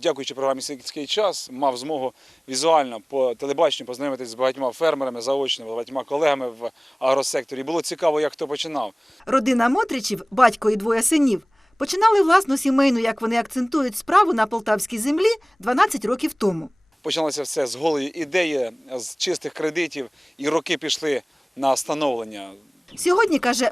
дякуючи програмі «Сільський час, мав змогу візуально по телебаченню познайомитися з багатьма фермерами заочно, з багатьма колегами в агросекторі. Було цікаво, як хто починав. Родина Мотричів, батько і двоє синів, починали власну сімейну, як вони акцентують, справу на полтавській землі 12 років тому. Почалося все з голої ідеї, з чистих кредитів, і роки пішли на становлення. Сьогодні, каже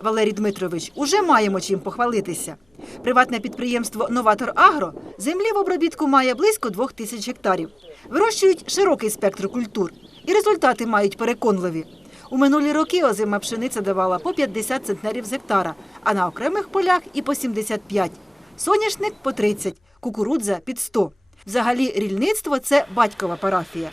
Валерій Дмитрович, уже маємо чим похвалитися. Приватне підприємство Новатор Агро землі в обробітку має близько двох тисяч гектарів. Вирощують широкий спектр культур. І результати мають переконливі. У минулі роки озима пшениця давала по 50 центнерів з гектара, а на окремих полях і по 75. Соняшник по 30, кукурудза під 100. Взагалі, рільництво – це батькова парафія.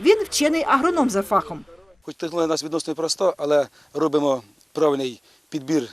Він вчений агроном за фахом. Хоч технологія у нас відносно проста, але робимо правильний підбір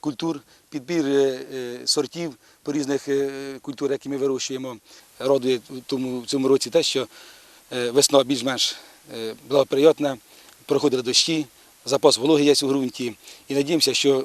культур, підбір е, е, сортів по різних е, культур, які ми вирощуємо. Радує тому, в цьому році те, що весна більш-менш благоприятна, проходили дощі, запас вологи є у ґрунті. І надіємося, що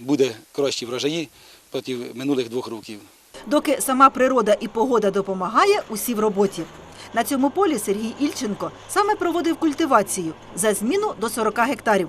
буде кращі врожаї проти минулих двох років. Доки сама природа і погода допомагає, усі в роботі. На цьому полі Сергій Ільченко саме проводив культивацію за зміну до 40 гектарів.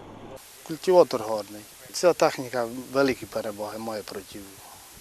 Культиватор гарний. Ця техніка великі переваги має проти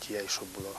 тієї, що було.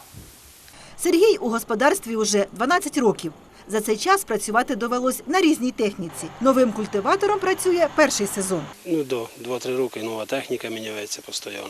Сергій у господарстві уже 12 років. За цей час працювати довелось на різній техніці. Новим культиватором працює перший сезон. Ну, до 2-3 роки нова техніка міняється постійно.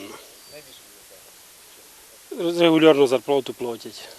Регулярно зарплату платять.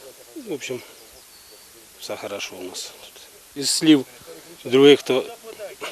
В общем, все хорошо у нас. Із слів других, то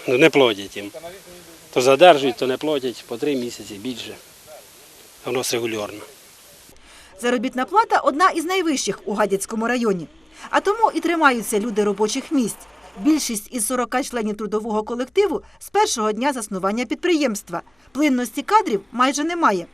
не платять їм. То задержують, то не платять по три місяці більше. А в нас регулярно. Заробітна плата одна із найвищих у Гадяцькому районі. А тому і тримаються люди робочих місць. Більшість із 40 членів трудового колективу з першого дня заснування підприємства. Плинності кадрів майже немає.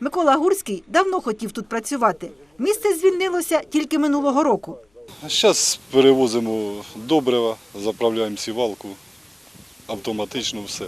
Микола Гурський давно хотів тут працювати. Місце звільнилося тільки минулого року. Зараз перевозимо добрива, заправляємо сівалку, автоматично все.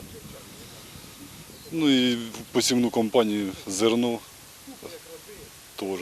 Ну і посівну компанію зерно теж.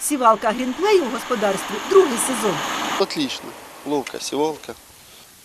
Сівалка Грінплей у господарстві другий сезон. Отлично. Ловка, сівалка.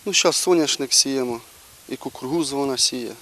Ну, зараз соняшник сіємо, і кукурузу вона сіє.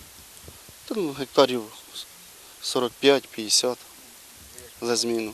Та, ну, гектарів 45-50 за зміну.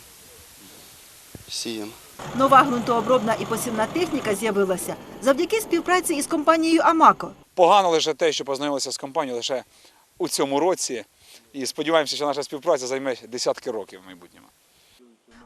Сіємо. Нова ґрунтообробна і посівна техніка з'явилася завдяки співпраці із компанією Амако. Погано лише те, що познайомилися з компанією лише у цьому році. І сподіваємося, що наша співпраця займе десятки років в майбутньому.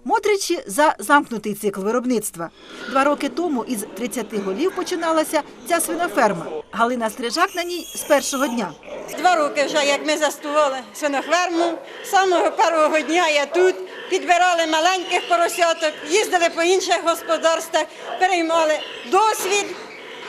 Мотричі за замкнутий цикл виробництва. Два роки тому із 30 голів починалася ця свиноферма. Галина Стрижак на ній з першого дня. Два роки вже, як ми заснували свиноферму. З самого першого дня я тут. Підбирали маленьких поросяток, їздили по інших господарствах, переймали досвід.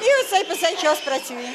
І оцей по цей час працює.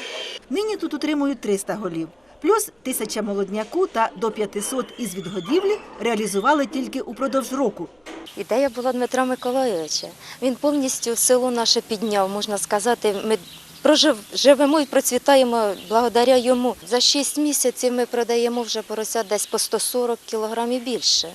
Нині тут утримують 300 голів. Плюс тисяча молодняку та до 500 із відгодівлі реалізували тільки упродовж року. Ідея була Дмитра Миколайовича. Він повністю село наше підняв, можна сказати. Ми прожив, живемо і процвітаємо благодаря йому. За 6 місяців ми продаємо вже порося десь по 140 кілограмів більше.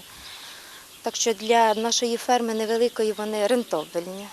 Так що для нашої ферми невеликої вони рентабельні.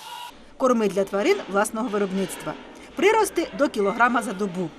Корми для тварин власного виробництва. Прирости до кілограма за добу.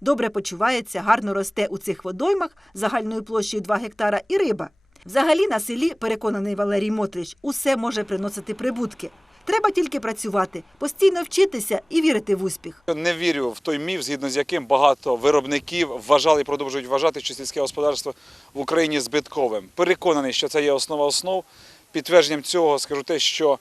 Добре почувається, гарно росте у цих водоймах загальною площею 2 гектара і риба. Взагалі на селі, переконаний Валерій Мотрич, усе може приносити прибутки. Треба тільки працювати, постійно вчитися і вірити в успіх. Не вірю в той міф, згідно з яким багато виробників вважали і продовжують вважати, що сільське господарство в Україні збитковим. Переконаний, що це є основа основ. Підтвердженням цього скажу те, що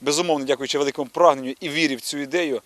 безумовно, дякуючи великому прагненню і вірі в цю ідею,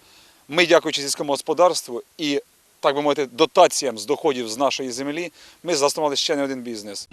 ми, дякуючи сільському господарству і так би мовити, дотаціям з доходів з нашої землі, ми заснували ще не один бізнес.